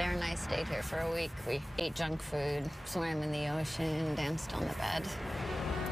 Darren and I stayed here for a week. We ate junk food, swam in the ocean, danced on the bed.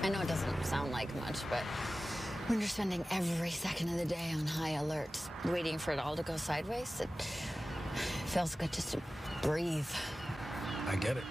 I know it doesn't sound like much, but when you're spending every second of the day on high alert, waiting for it all to go sideways, it feels good just to breathe. I get it.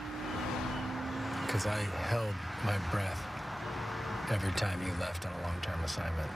Because I held my breath every time you left on a long-term assignment.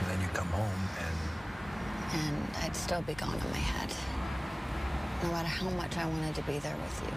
And then you come home and And I'd still be gone in my head. No matter how much I wanted to be there with you.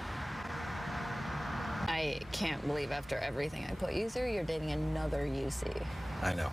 I can't believe after everything I put you through, you're dating another UC. I know.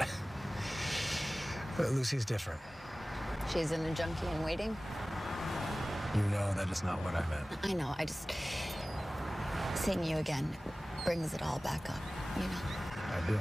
But Lucy's different. She's in a junkie in waiting. You know that is not what I meant. I know, I just. Seeing you again brings it all back up, you know? I do.